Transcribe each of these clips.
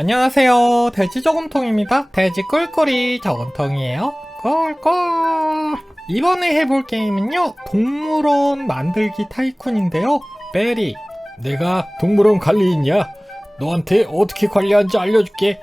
안녕하세요. 돼지 저금통입니다. 돼지 꿀꿀이 저금통이에요. 꿀꿀. 이번에 해볼 게임은요. 동물원 만들기 타이쿤인데요. 베리, 내가 동물원 관리인이야. 너한테 어떻게 관리하는지 알려줄게.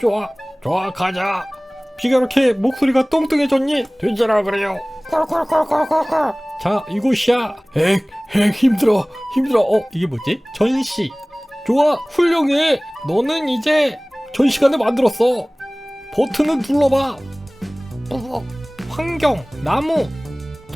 좋아, 좋아, 가자. 비가 이렇게 목소리가 똥뚱해졌니? 되잖아 그래요. 꿀꿀꿀꿀꿀꿀. 자, 이곳이야. 핵, 핵 힘들어, 힘들어. 어, 이게 뭐지? 전시. 좋아, 훌륭해. 너는 이제 전시관을 만들었어. 버튼을 눌러봐. 어, 환경, 나무,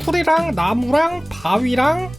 풀이랑 나무랑 바위랑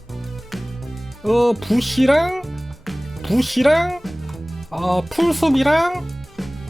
어 부시랑 부시랑 어 풀숲이랑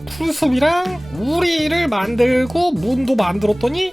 풀숲이랑 우리를 만들고 문도 만들었더니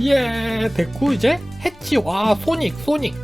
예 됐고 이제 했지 와 소닉 소닉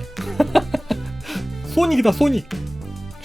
소닉이다 소닉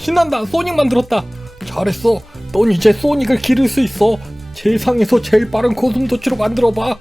신난다 소닉 만들었다 잘했어. 넌 이제 소닉을 기를 수 있어. 세상에서 제일 빠른 고슴도치로 만들어봐.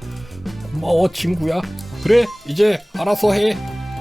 고마워, 친구야. 그래, 이제 알아서 해.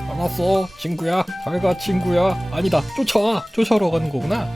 알았어, 친구야. 잘가, 친구야. 아니다, 쫓아와. 쫓아오러 가는 거구나.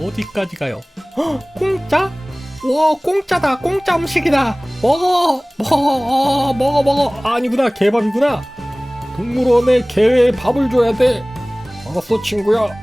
어디까지 가요? 헉, 공짜? 와, 공짜다. 공짜 음식이다. 먹어, 먹어, 어, 먹어, 먹어. 아니구나, 개밥이구나. 동물원에 개에 밥을 줘야 돼. 알았어, 친구야.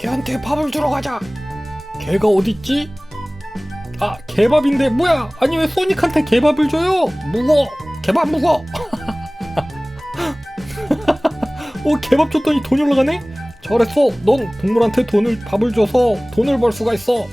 걔한테 밥을 주러 가자. 개가 어딨지? 아, 개밥인데 뭐야? 아니 왜 소닉한테 개밥을 줘요? 묵어, 개밥 묵어. 어, 개밥 줬더니 돈이 올라가네? 잘했어. 넌 동물한테 돈을 밥을 줘서 돈을 벌 수가 있어.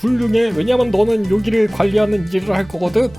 훌륭해. 왜냐면 너는 여기를 관리하는 일을 할 거거든.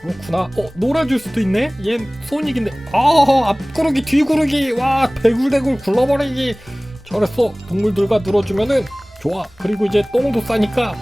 그렇구나. 어, 놀아줄 수도 있네? 얜 소닉인데. 아, 앞구르기, 뒤구르기. 와, 대굴대굴 굴러버리기. 잘했어. 동물들과 늘어주면은 좋아. 그리고 이제 똥도 싸니까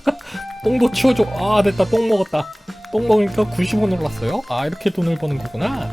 똥도 치워줘. 아, 됐다. 똥 먹었다. 똥 먹으니까 90원 올랐어요. 아, 이렇게 돈을 버는 거구나.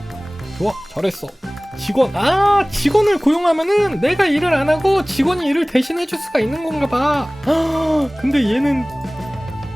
좋아. 잘했어. 직원. 아, 직원을 고용하면은 내가 일을 안 하고 직원이 일을 대신 해 줄 수가 있는 건가 봐. 아, 근데 얘는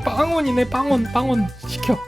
빵원이네, 빵원, 빵원. 시켜.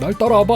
날 따라와봐.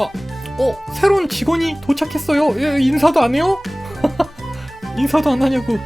어, 새로운 직원이 도착했어요. 얘 인사도 안 해요? 인사도 안 하냐고.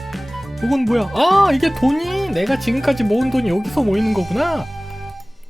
이건 뭐야? 아, 이게 돈이 내가 지금까지 모은 돈이 여기서 모이는 거구나.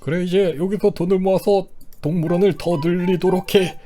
그래 이제 여기서 돈을 모아서 동물원을 더 늘리도록 해.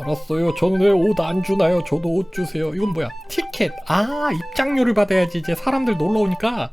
알았어요. 저는 왜 옷 안 주나요? 저도 옷 주세요. 이건 뭐야? 티켓. 아, 입장료를 받아야지 이제 사람들 놀러 오니까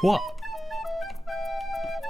좋아.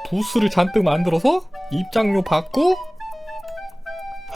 부스를 잔뜩 만들어서 입장료 받고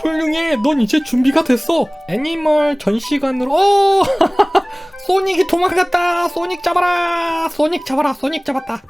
훌륭해. 넌 이제 준비가 됐어. 애니멀 전시관으로. 어! 소닉이 도망갔다. 소닉 잡아라. 소닉 잡아라. 소닉 잡았다.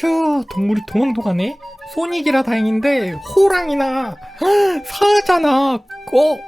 휴, 동물이 도망도 가네. 소닉이라 다행인데 호랑이나 사자나 어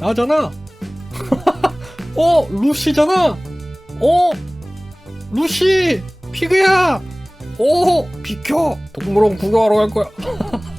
나잖아. 어 루시잖아. 어 루시 피그야. 어 비켜. 동물원 구경하러 갈 거야.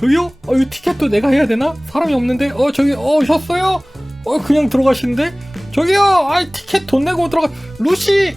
저기요? 어, 이 티켓도 내가 해야 되나? 사람이 없는데? 어, 저기, 어, 오셨어요? 어, 그냥 들어가시는데? 저기요! 아이, 티켓 돈 내고 들어가. 루시!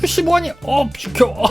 루시 뭐하니? 어, 비켜.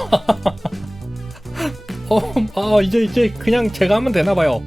어, 아, 이제, 이제 그냥 제가 하면 되나봐요.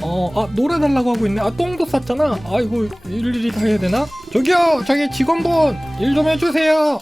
어, 아, 노래 달라고 하고 있네. 아, 똥도 쌌잖아. 아, 이거 일일이 다 해야 되나? 저기요! 저기 직원분! 일 좀 해주세요!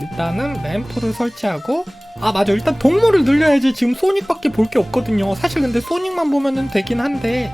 일단은 램프를 설치하고 아 맞아. 일단 동물을 늘려야지 지금 소닉밖에 볼 게 없거든요. 사실 근데 소닉만 보면은 되긴 한데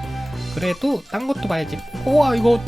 그래도 딴 것도 봐야지. 우와 이거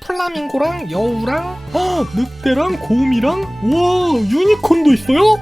플라밍고랑 여우랑 아, 늑대랑 곰이랑? 와 유니콘도 있어요?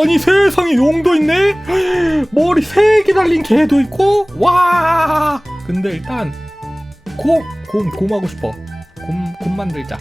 아니 세상에 용도 있네? 머리 세 개 달린 개도 있고? 와! 근데 일단 곰 곰 곰 하고 싶어. 곰 곰 만들자.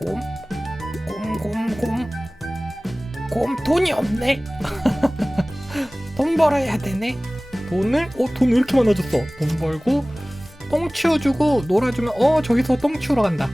곰 곰, 곰 돈이 없네. 돈 벌어야 되네. 돈을, 어, 돈 왜 이렇게 많아졌어? 돈 벌고, 똥 치워주고, 놀아주면, 어, 저기서 똥 치우러 간다.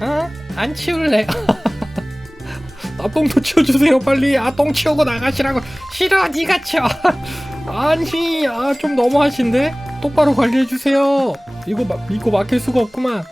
어? 안 치울래. 아, 똥도 치워주세요, 빨리. 아, 똥 치우고 나가시라고. 싫어, 니가 치워. 아니, 아, 좀 너무하신데? 똑바로 관리해주세요. 이거, 마, 이거 막힐 수가 없구만.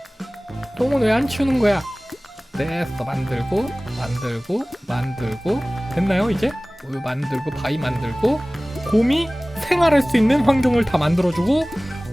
똥은 왜 안 치우는 거야? 됐어 만들고 만들고 만들고 됐나요 이제? 우유 만들고 바위 만들고 곰이 생활할 수 있는 환경을 다 만들어주고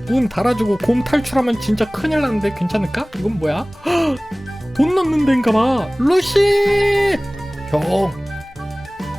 문 달아주고 곰 탈출하면 진짜 큰일 나는데 괜찮을까? 이건 뭐야? 돈 넣는 데인가 봐 루시! 형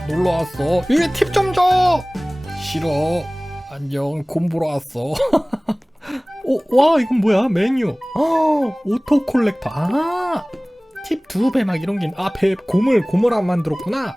놀러 왔어. 이게 팁좀 줘. 싫어. 안녕. 곰 보러 왔어. 오, 와 이건 뭐야 메뉴 어, 오토 콜렉터 아 팁 두 배 막 이런 게 아 배 고물 고물 안 만들었구나.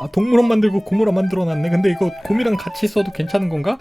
아 동물원 만들고 고물 안 만들어놨네. 근데 이거 곰이랑 같이 써도 괜찮은 건가?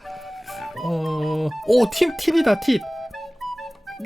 어오팁 팁이다 팁.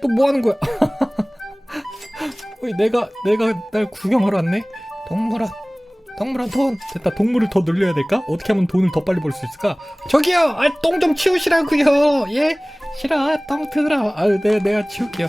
또 뭐 하는 거야? 어이, 내가 내가 날 구경하러 왔네? 동물원 동물원 돈. 됐다. 동물을 더 늘려야 될까? 어떻게 하면 돈을 더 빨리 벌 수 있을까? 저기요! 아 똥 좀 치우시라고요. 예? 싫어. 똥 들어. 아유 내가, 내가 치울게요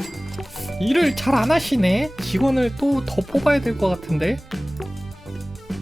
일을 잘 안 하시네. 직원을 또 더 뽑아야 될 것 같은데.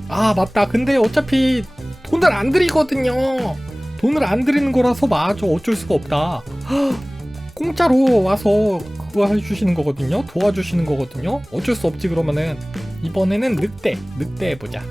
아 맞다. 근데 어차피 돈을 안 드리거든요. 돈을 안 드리는 거라서 맞아 어쩔 수가 없다. 공짜로 와서 그거 해주시는 거거든요. 도와주시는 거거든요. 어쩔 수 없지 그러면은. 이번에는 늑대. 늑대 해보자.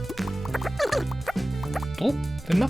뚝? 됐나?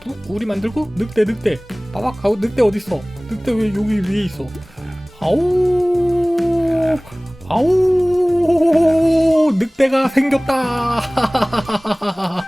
뚝? 우리 만들고? 늑대 늑대. 빠박 하고 늑대 어딨어? 늑대 왜 여기 위에 있어? 아우 아우 늑대가 생겼다.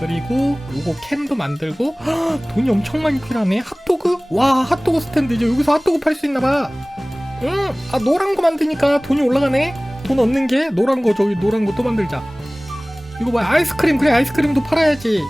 그리고 요거 캔도 만들고 헉, 돈이 엄청 많이 필요하네. 핫도그? 와 핫도그 스탠드 이제 여기서 핫도그 팔 수 있나봐. 응아 노란 거 만드니까 돈이 올라가네. 돈 얻는 게 노란 거 저기 노란 거 또 만들자. 이거 뭐야? 아이스크림. 그래 아이스크림도 팔아야지.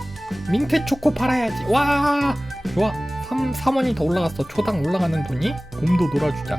민트 초코 팔아야지. 와! 좋아. 3, 3원이 더 올라갔어. 초당 올라가는 돈이. 곰도 놀아주자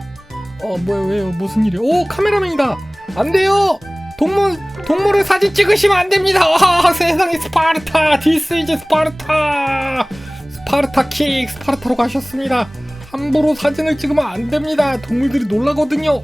어 뭐야 왜요? 무슨 일이야 오 카메라맨이다! 안 돼요! 동물 동물을 사진 찍으시면 안 됩니다! 와 세상에 스파르타! 디스 이즈 스파르타 스파르타 킥! 스파르타로 가셨습니다! 함부로 사진을 찍으면 안 됩니다! 동물들이 놀라거든요!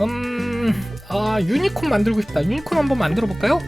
음 아 유니콘 만들고 싶다. 유니콘 한번 만들어 볼까요?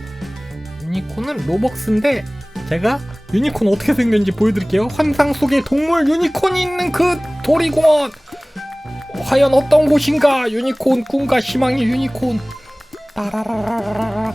유니콘은 로벅스인데 제가 유니콘 어떻게 생겼는지 보여드릴게요. 환상 속에 동물 유니콘이 있는 그 도리공원. 과연 어떤 곳인가? 유니콘 꿈과 희망의 유니콘. 따라라라라.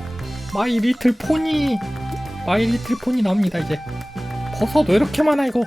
마이 리틀 포니. 마이 리틀 포니 나옵니다 이제. 버섯 왜 이렇게 많아 이거?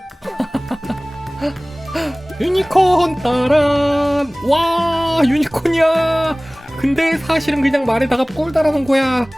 유니콘 따란. 와 유니콘이야. 근데 사실은 그냥 말에다가 뿔 달아놓은 거야.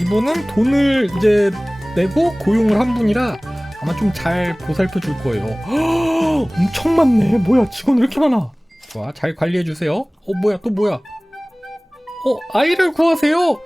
이번은 돈을 이제 내고 고용을 한 분이라 아마 좀 잘 보살펴 줄 거예요. 헉, 엄청 많네. 뭐야, 직원 왜 이렇게 많아? 좋아, 잘 관리해 주세요. 어, 뭐야, 또 뭐야? 어, 아이를 구하세요.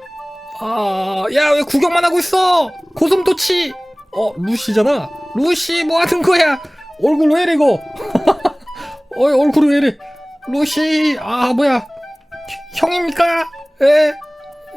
아, 야, 왜 구경만 하고 있어? 고슴도치. 어, 루시잖아. 루시, 뭐 하는 거야? 얼굴 왜 이래, 이거? 어, 얼굴 왜 이래? 루시, 아, 뭐야? 형입니까? 에?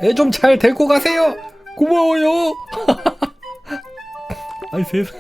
애 좀 잘 데리고 가세요. 고마워요. 아이 세상.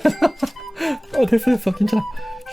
어 됐어 됐어 괜찮아.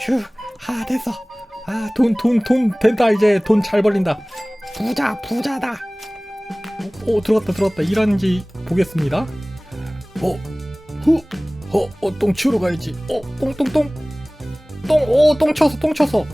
휴, 아 됐어. 아 돈 돈 돈 된다 이제 돈 잘 벌린다. 부자 부자다. 오, 오 들어갔다 들어갔다 일하는지 보겠습니다. 어, 후, 어, 어, 똥 치우러 가야지. 어, 똥 똥 똥, 똥, 오, 똥 쳐서 똥 쳐서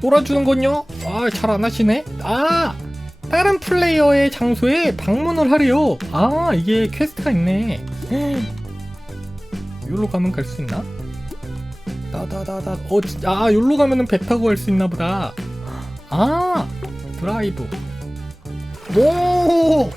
놀아주는 건요. 아 잘 안 하시네. 아. 다른 플레이어의 장소에 방문을 하래요. 아, 이게 퀘스트가 있네. 여기로 가면 갈 수 있나? 다다다다. 어, 진- 아, 여기로 가면은 배 타고 갈 수 있나 보다. 아, 드라이브. 오!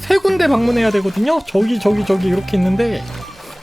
세 군데 방문해야 되거든요. 저기, 저기, 저기 이렇게 있는데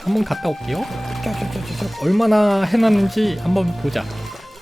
한번 갔다 올게요. 얼마나 해놨는지 한번 보자.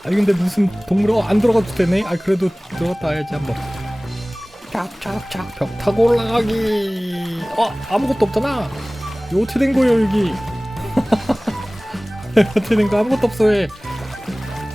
아 근데 무슨 동물 어, 안 들어가도 되네. 아 그래도 들어갔다 와야지 한번. 쫙쫙쫙 벽 타고 올라가기. 어 아무것도 없잖아. 이거 어떻게 된 거예요 여기? 된거 아무것도 없어 왜?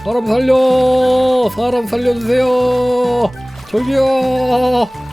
사람 살려. 사람 살려주세요. 저기요.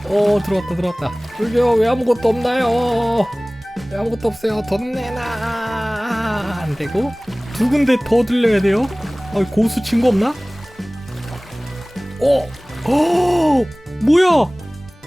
어 들어왔다 들어왔다. 저기요 왜 아무것도 없나요? 왜 아무것도 없어요. 돈 내놔. 안 되고 두 군데 더 들려야 돼요. 아, 고수 친구 없나? 어, 어, 뭐야?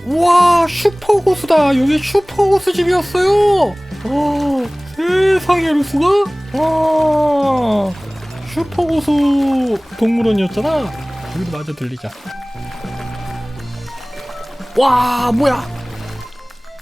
와, 슈퍼 고수다. 여기 슈퍼 고수 집이었어요. 어, 세상에 루스가? 와, 슈퍼 고수 동물원이었잖아. 여기도 마저 들리자. 와, 뭐야?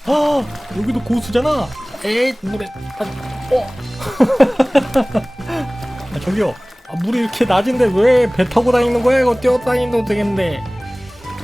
아, 여기도 고수잖아. 에이, 노래. 아, 어. 아, 저기요. 아, 물이 이렇게 낮은데 왜 배 타고 다니는 거야? 이거 뛰어 다니도 되겠는데.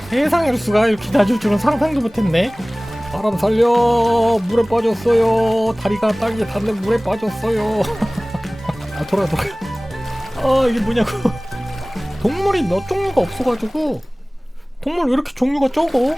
세상에 수가 이렇게 낮을 줄은 상상도 못했네. 사람 살려. 물에 빠졌어요. 다리가 땅에 닿는 물에 빠졌어요. 아 돌아 돌아. 아 이게 뭐냐고. 동물이 몇 종류가 없어가지고. 동물 왜 이렇게 종류가 적어?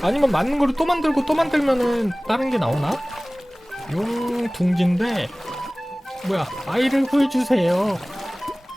아니면 맞는 거를 또 만들고 또 만들면은 다른 게 나오나? 용 둥지인데 뭐야 아이를 구해주세요.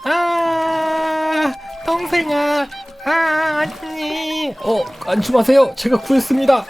아 동생아. 아 언니 어 안심하세요. 제가 구했습니다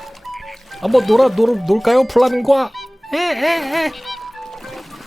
한번 놀아 놀, 놀까요? 플라밍고와? 에에에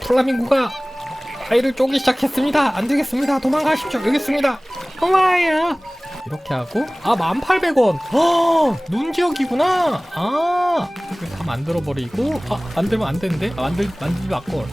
플라밍고가 아이를 쪼기 시작했습니다. 안 되겠습니다. 도망가십시오. 여기 있습니다. 고마워요. 이렇게 하고 아 1800원. 어 눈 지역이구나. 아 이거 다 만들어버리고 아 만들면 안 되는데? 아, 만들 만들지 말걸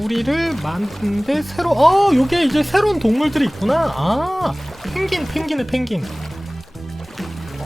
우리를 만드는데 새로 어 요게 이제 새로운 동물들이 있구나. 아 펭귄 펭귄의 펭귄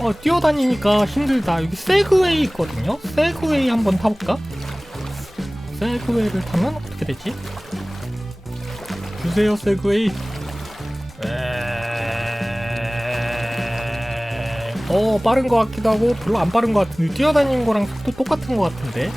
어 뛰어다니니까 힘들다. 여기 세그웨이 있거든요. 세그웨이 한번 타볼까? 세그웨이를 타면 어떻게 되지? 주세요 세그웨이. 어 빠른 것 같기도 하고 별로 안 빠른 것 같은데. 뛰어다니는 거랑 속도 똑같은 것 같은데?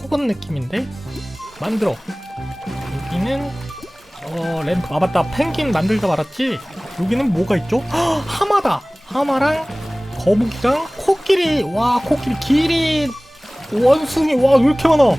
속은 느낌인데? 만들어. 여기는 어 램프. 아 맞다. 펭귄 만들다 말았지? 여기는 뭐가 있죠? 헉, 하마다! 하마랑 거북이랑 코끼리 와 코끼리 기린 원숭이 와 왜 이렇게 많아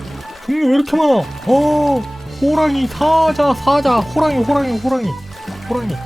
종류 왜 이렇게 많아 어 호랑이 사자 사자 호랑이 호랑이 호랑이 호랑이 어?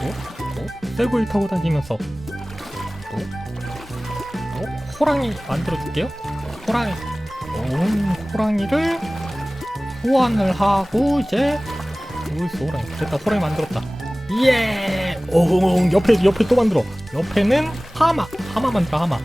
어? 세구이 타고 다니면서 또? 어? 호랑이 만들어줄게요 호랑이 오, 호랑이를 소환을 하고 이제 어딨어 호랑이 됐다 호랑이 만들었다 예! 오, 옆에 옆에 또 만들어. 옆에는 하마, 하마 만들어 하마.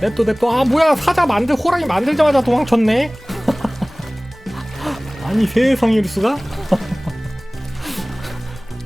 냅둬 냅둬. 아 뭐야 사자 만들 호랑이 만들자마자 도망쳤네. 아니 세상에 수가?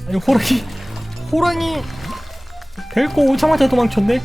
아니 호랑이 호랑이 데리고 오자마자 도망쳤네.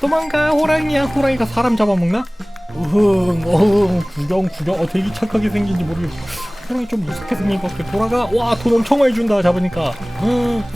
도망가 호랑이야 호랑이가 사람 잡아먹나? 으흥 어흥 구경 구경 어 되게 착하게 생긴지 모르겠어 호랑이 좀 무섭게 생긴 것 같아 돌아가 와 돈 엄청 많이 준다 잡으니까.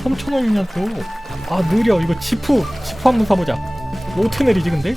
3천원이나 줘아 느려. 이거 지프. 지프 한번 사보자. 어떻게 내리지 근데?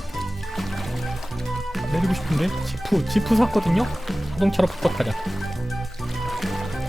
아, 내리고 싶은데? 지프. 지프 샀거든요? 자동차로 바꿔타자.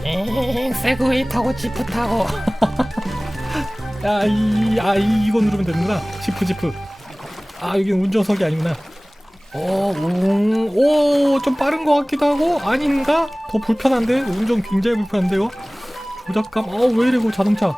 엥 세그웨이 타고 지프 타고. 야이 아 이, 이거 누르면 되는구나. 지프 지프. 아 여기는 운전석이 아니구나 어, 오, 좀 빠른 것 같기도 하고 아닌가? 더 불편한데? 운전 굉장히 불편한데요? 조작감, 어, 왜 이래, 고 자동차.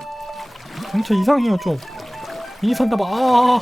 자동차 이상해요, 좀. 미니 산다 봐, 아,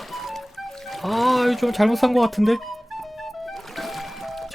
아, 이거 좀 잘못 산 것 같은데?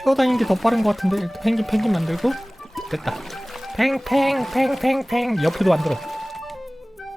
뛰어다니는 게 더 빠른 것 같은데? 펭귄, 펭귄 만들고, 됐다. 팽, 팽, 팽, 팽, 팽. 옆에도 만들어.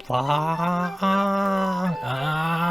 와, 아, 아.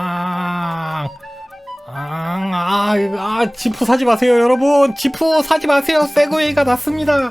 아, 아, 아, 지프 사지 마세요, 여러분. 지프 사지 마세요. 세그웨이가 낫습니다.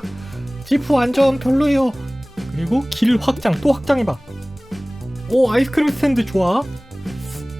지프 완전 별로예요. 그리고 길 확장, 또 확장해봐. 오, 아이스크림 스탠드 좋아.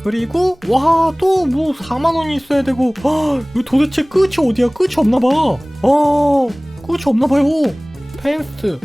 그리고, 와, 또 뭐 4만 원이 있어야 되고, 아, 이거 도대체 끝이 어디야? 끝이 없나 봐. 어, 끝이 없나 봐요. 펜스.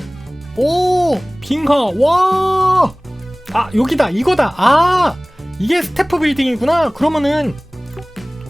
오, 빙하. 와! 아, 여기다. 이거다. 아! 이게 스태프 빌딩이구나. 그러면은,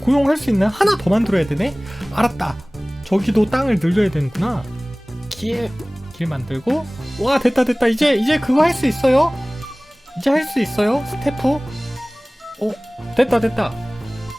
고용할 수 있나? 하나 더 만들어야 되네? 알았다. 저기도 땅을 늘려야 되는구나. 길, 길 만들고. 와, 됐다, 됐다. 이제, 이제 그거 할 수 있어요? 이제 할 수 있어요? 스태프? 어, 됐다, 됐다.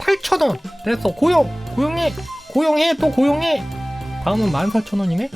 8,000원. 됐어. 고용, 고용해. 고용해, 또 고용해. 다음은 14,000원이네?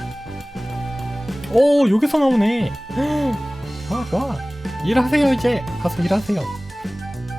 오, 여기서 나오네. 좋아, 좋아. 일하세요, 이제. 가서 일하세요.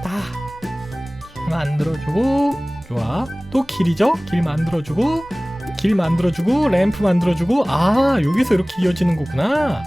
딱. 만들어주고 좋아. 또 길이죠? 길 만들어주고 길 만들어주고 램프 만들어주고. 아 여기서 이렇게 이어지는 거구나.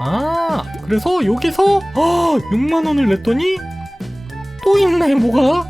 아 그래서 여기서 어, 6만원을 냈더니 또 있네 뭐가?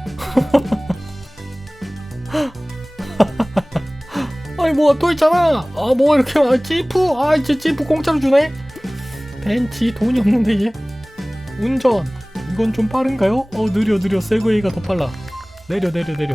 아니 뭐가 또 있잖아. 아뭐 이렇게 많아? 지프 아 이제 지프 공짜로 주네. 벤치 돈이 없는데 이제 운전. 이건 좀 빠른가요? 어 느려 느려. 세그웨이가 더 빨라 내려 내려 내려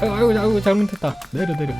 아이고 아이고, 아이고 잘못했다 내려 내려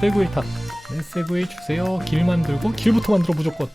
세그웨이 타 네, 세그웨이 주세요 길 만들고 길부터 만들어 무조건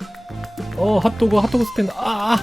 어 핫도그 핫도그 스탠드 아아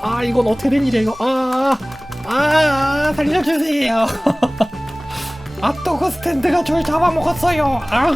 아, 아, 이건 어떻게 된 일이야 이거 아아 아, 아, 살려주세요 핫도그 스탠드가 절 잡아먹었어요. 아우,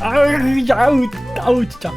아우, 아우, 아우, 진짜.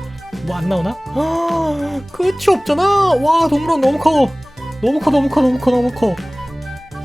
뭐 안 나오나? 아, 끝이 없잖아. 와, 동물원 너무 커. 너무 커, 너무 커, 너무 커, 너무 커.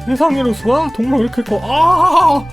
세상에로 수가 동물원 왜 이렇게 커? 아,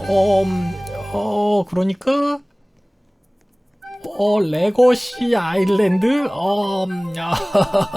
어, 음, 어, 그러니까. 어, 레거시 아일랜드? 어, 음, 야,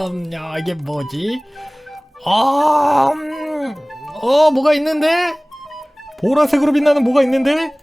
음, 야, 이게 뭐지? 아, 음, 어, 뭐가 있는데? 보라색으로 빛나는 뭐가 있는데?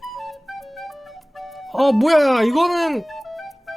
아, 뭐야, 이거는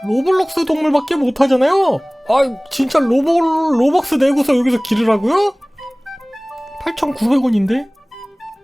로블록스 동물밖에 못하잖아요? 아, 진짜 로블, 로벅스 내고서 여기서 기르라고요? 8,900원인데?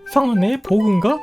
이상하네, 버그인가?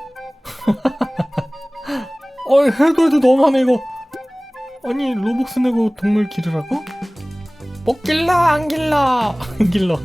어이, 해도 해도 너무하네, 이거. 아니, 로벅스 내고 동물 기르라고? 못 길러, 안 길러, 안 길러.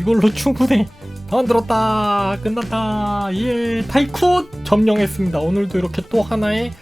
이걸로 충분해. 만들었다. 끝났다. 예, 타이쿤 점령했습니다. 오늘도 이렇게 또 하나의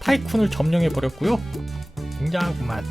타이쿤을 점령해 버렸고요. 굉장하구만.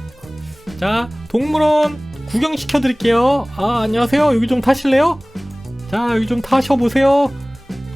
자, 동물원 구경시켜 드릴게요. 아, 안녕하세요. 여기 좀 타실래요? 자, 여기 좀 타셔 보세요.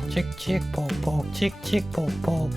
칙칙 폭폭 칙칙 폭폭.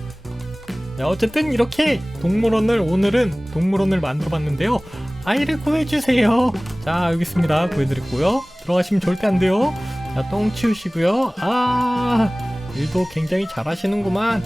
자, 어쨌든 이렇게 동물원을 오늘은 동물원을 만들어 봤는데요. 아이를 구해주세요. 자, 여기 있습니다. 구해드렸고요. 들어가시면 절대 안 돼요. 자, 똥 치우시고요. 아, 일도 굉장히 잘하시는구만.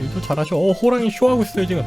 일도 잘하셔. 어, 호랑이 쇼하고 있어요, 지금.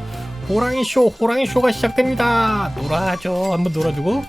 호랑이 쇼, 호랑이 쇼가 시작됩니다. 놀아줘. 한번 놀아주고.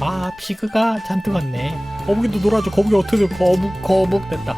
아, 피그가 잔뜩 왔네. 거북이도 놀아줘. 거북이 어떻게 돼? 거북, 거북 됐다.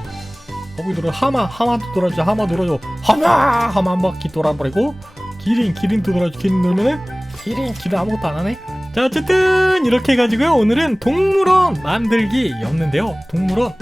거북이 놀아. 하마, 하마도 놀아줘. 하마 놀아줘. 하마, 하마 한 바퀴 돌아버리고. 기린, 기린도 놀아줘. 기린 놀면은 기린, 기린 아무것도 안 하네. 자, 어쨌든 이렇게 해가지고요. 오늘은 동물원 만들기였는데요. 동물원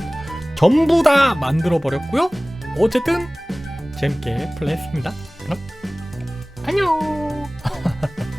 전부 다 만들어 버렸고요. 어쨌든 재밌게 플레이했습니다. 그럼 안녕.